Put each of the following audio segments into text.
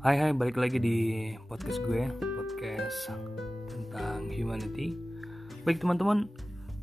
Hai hai balik lagi di podcast gue Podcast tentang humanity. Baik teman-teman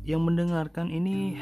Yang mendengarkan ini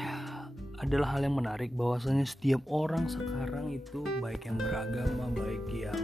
adalah hal yang menarik bahwasanya setiap orang sekarang itu baik yang beragama baik yang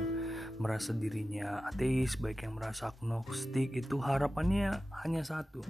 merasa dirinya ateis baik yang merasa agnostik itu harapannya hanya satu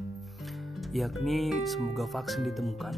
yakni semoga vaksin ditemukan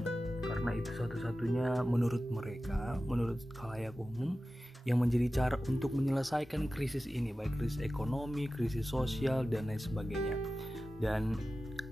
karena itu satu-satunya menurut mereka menurut kalayak umum yang menjadi cara untuk menyelesaikan krisis ini baik krisis ekonomi, krisis sosial dan lain sebagainya. Dan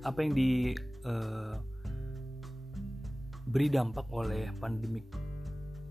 apa yang di uh, beri dampak oleh pandemi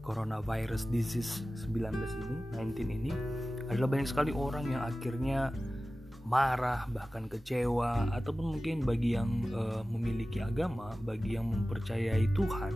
coronavirus disease 19 ini, 19 ini adalah banyak sekali orang yang akhirnya marah bahkan kecewa ataupun mungkin bagi yang uh, memiliki agama, bagi yang mempercayai Tuhan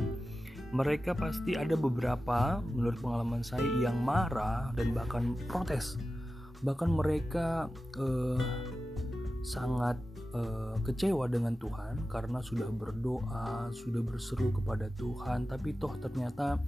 mereka pasti ada beberapa menurut pengalaman saya yang marah dan bahkan protes. Bahkan mereka uh, sangat uh, kecewa dengan Tuhan karena sudah berdoa sudah berseru kepada Tuhan tapi toh ternyata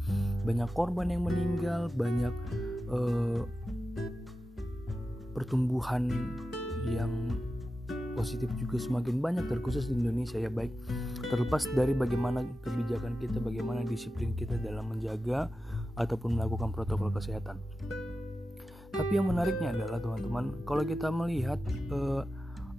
banyak korban yang meninggal banyak uh, pertumbuhan yang positif juga semakin banyak terkhusus di Indonesia ya. Baik terlepas dari bagaimana kebijakan kita bagaimana disiplin kita dalam menjaga ataupun melakukan protokol kesehatan. Tapi yang menariknya adalah teman-teman kalau kita melihat eh,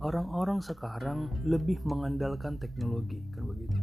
orang-orang sekarang lebih mengandalkan teknologi kan begitu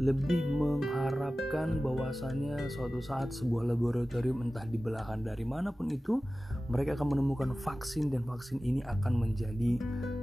lebih mengharapkan bahwasannya suatu saat sebuah laboratorium entah di belahan dari mana pun itu mereka akan menemukan vaksin dan vaksin ini akan menjadi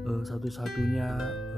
uh, satu-satunya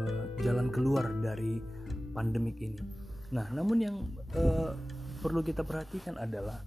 uh, jalan keluar dari pandemik ini. Nah, namun yang uh, perlu kita perhatikan adalah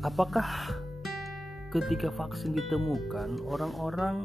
apakah ketika vaksin ditemukan orang-orang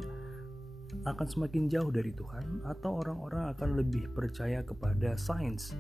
akan semakin jauh dari Tuhan atau orang-orang akan lebih percaya kepada sains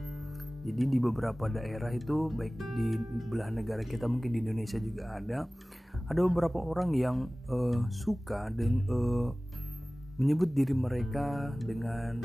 jadi di beberapa daerah itu baik di belahan negara kita mungkin di Indonesia juga ada ada beberapa orang yang uh, suka dan uh, menyebut diri mereka dengan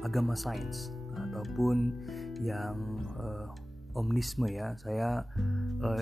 agama sains ataupun yang uh, omnisme ya. Saya uh,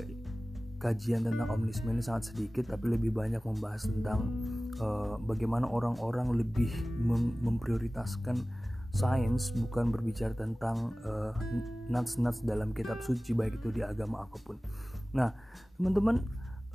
kajian tentang omnisme ini sangat sedikit tapi lebih banyak membahas tentang uh, bagaimana orang-orang lebih mem memprioritaskan sains bukan berbicara tentang uh, nuts-nuts dalam kitab suci baik itu di agama apa pun. Nah, teman-teman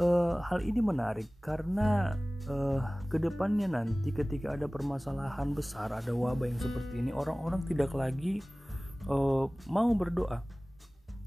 uh, hal ini menarik karena uh, ke depannya nanti ketika ada permasalahan besar, ada wabah yang seperti ini, orang-orang tidak lagi uh, mau berdoa.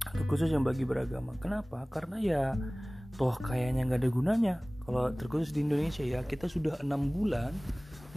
Terkhusus yang bagi beragama. Kenapa? Karena ya toh kayaknya nggak ada gunanya. Kalau terkhusus di Indonesia ya kita sudah enam bulan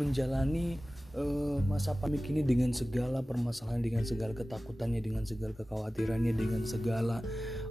menjalani uh, masa panik ini dengan segala permasalahan, dengan segala ketakutannya, dengan segala kekhawatirannya, dengan segala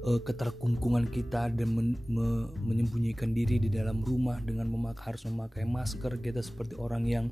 uh, keterkungkungan kita dan men me menyembunyikan diri di dalam rumah dengan memak harus memakai masker. Kita seperti orang yang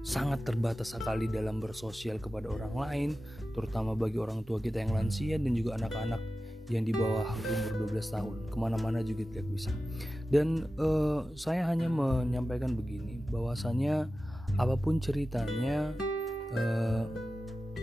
sangat terbatas sekali dalam bersosial kepada orang lain, terutama bagi orang tua kita yang lansia dan juga anak-anak yang di bawah umur 12 tahun. Ke mana-mana juga tidak bisa. Dan uh, saya hanya menyampaikan begini bahwasanya apa pun ceritanya uh,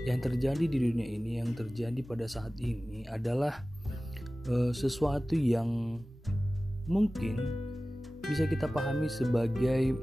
yang terjadi di dunia ini yang terjadi pada saat ini adalah uh, sesuatu yang mungkin bisa kita pahami sebagai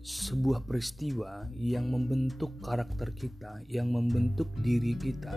sebuah peristiwa yang membentuk karakter kita, yang membentuk diri kita,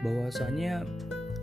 bahwasanya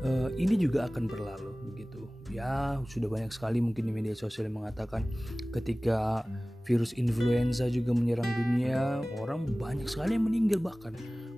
uh, ini juga akan berlalu begitu. Ya, sudah banyak sekali mungkin di media sosial yang mengatakan ketika virus influenza juga menyerang dunia orang banyak sekali yang meninggal bahkan.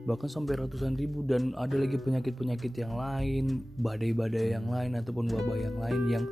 Bahkan sampai ratusan ribu dan ada lagi penyakit-penyakit yang lain badai-badai yang lain ataupun wabah yang lain yang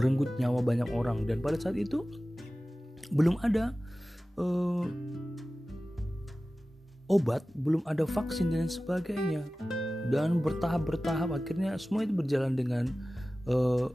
merenggut nyawa banyak orang. Dan pada saat itu belum ada uh, obat belum ada vaksin dan sebagainya dan bertahap bertahap akhirnya semua itu berjalan dengan uh,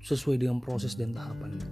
sesuai dengan proses dan tahapannya.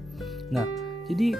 Nah, jadi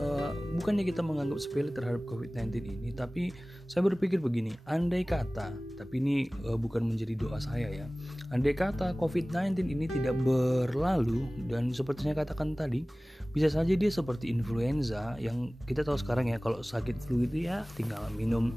uh, bukannya kita menganggap sepele terhadap COVID-19 ini, tapi saya berpikir begini, andai kata, tapi ini uh, bukan menjadi doa saya ya, andai kata COVID-19 ini tidak berlalu dan seperti saya katakan tadi, bisa saja dia seperti influenza yang kita tahu sekarang ya, kalau sakit flu itu ya tinggal minum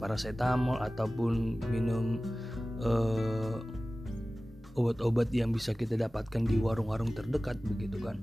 paracetamol ataupun minum uh, obat-obat yang bisa kita dapatkan di warung-warung terdekat begitu kan.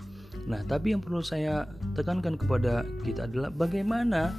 Nah, tapi yang perlu saya tekankan kepada kita adalah bagaimana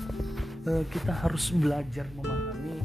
uh, kita harus belajar memahami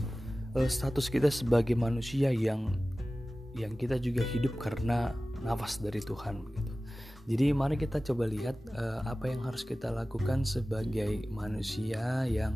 uh, status kita sebagai manusia yang yang kita juga hidup karena nafas dari Tuhan begitu. Jadi mari kita coba lihat uh, apa yang harus kita lakukan sebagai manusia yang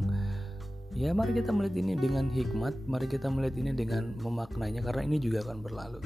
ya mari kita melihat ini dengan hikmat, mari kita melihat ini dengan memaknainya karena ini juga akan berlalu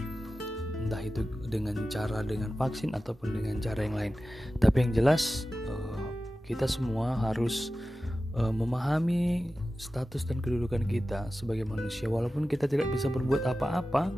entah itu dengan cara dengan vaksin ataupun dengan cara yang lain. Tapi yang jelas uh, kita semua harus uh, memahami status dan kedudukan kita sebagai manusia walaupun kita tidak bisa berbuat apa-apa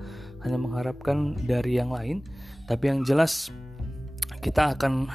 hanya mengharapkan dari yang lain tapi yang jelas kita akan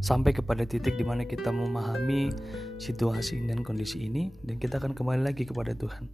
sampai kepada titik di mana kita memahami situasi dan kondisi ini dan kita akan kembali lagi kepada Tuhan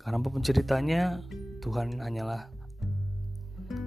karena apa pun ceritanya Tuhan hanyalah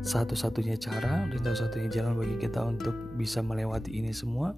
satu-satunya cara dan satu-satunya jalan bagi kita untuk bisa melewati ini semua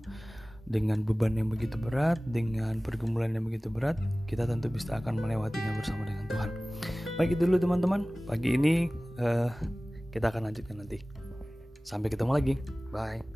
dengan beban yang begitu berat, dengan pergumulan yang begitu berat, kita tentu bisa akan melewatinya bersama dengan Tuhan. Baik itu dulu teman-teman, pagi ini uh, kita akan lanjutkan nanti. Sampai ketemu lagi, bye.